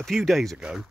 a few days ago,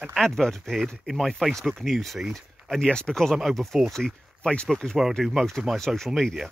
an advert appeared in my Facebook newsfeed. And yes, because I'm over 40, Facebook is where I do most of my social media.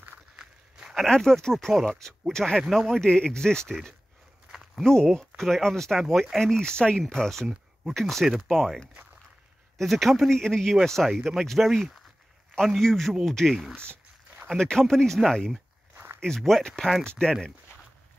An advert for a product which I had no idea existed, nor could I understand why any sane person would consider buying. There's a company in the USA that makes very unusual jeans, and the company's name is Wet Pants Denim.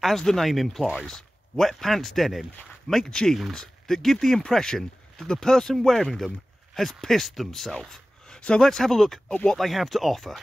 As the name implies, Wet Pants Denim make jeans that give the impression that the person wearing them has pissed themselves. So let's have a look at what they have to offer.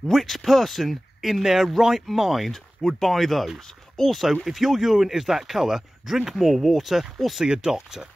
Which person in their right mind would buy those? Also, if your urine is that colour, drink more water or see a doctor.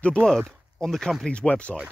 The blurb on the company's website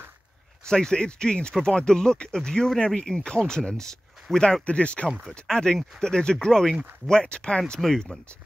says that its jeans provide the look of urinary incontinence without the discomfort, adding that there's a growing wet pants movement.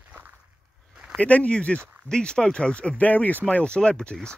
It then uses these photos of various male celebrities,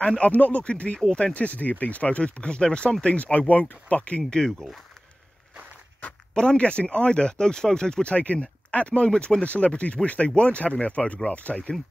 and I've not looked into the authenticity of these photos because there are some things I won't fucking Google. But I'm guessing either those photos were taken at moments when the celebrities wish they weren't having their photographs taken,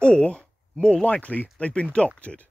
or, more likely, they've been doctored,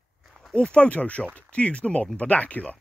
or photoshopped, to use the modern vernacular.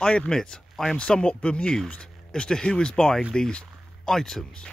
I admit I am somewhat bemused as to who is buying these items,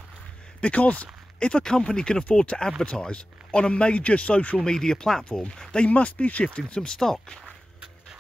because if a company can afford to advertise on a major social media platform, they must be shifting some stock.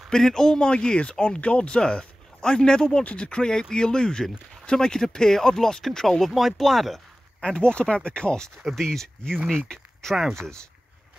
But in all my years on God's earth, I've never wanted to create the illusion to make it appear I've lost control of my bladder. And what about the cost of these unique trousers?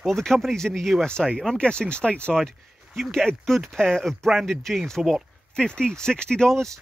Well, the company's in the USA, and I'm guessing stateside, you can get a good pair of branded jeans for what, 50, 60 dollars?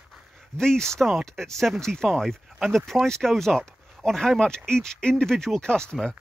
These start at 75 and the price goes up on how much each individual customer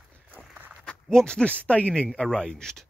wants the staining arranged.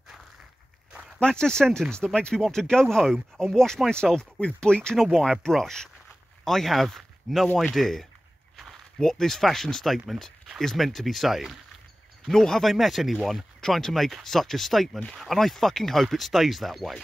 That's a sentence that makes me want to go home and wash myself with bleach and a wire brush. I have no idea what this fashion statement is meant to be saying. Nor have I met anyone trying to make such a statement, and I fucking hope it stays that way.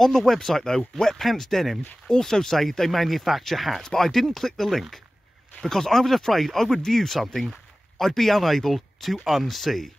On the website though, Wet Pants Denim also say they manufacture hats, but I didn't click the link because I was afraid I would view something I'd be unable to unsee.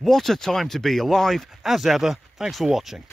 What a time to be alive, as ever. Thanks for watching.